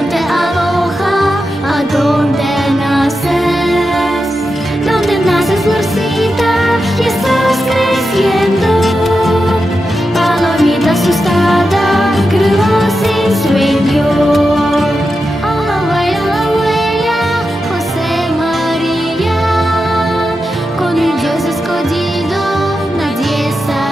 donde aloha, a donde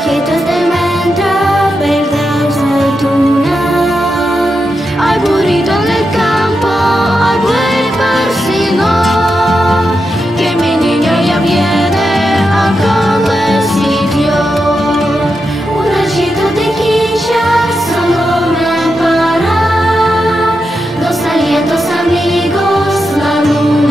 一つ